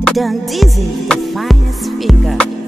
Done Dizzy, the finest finger.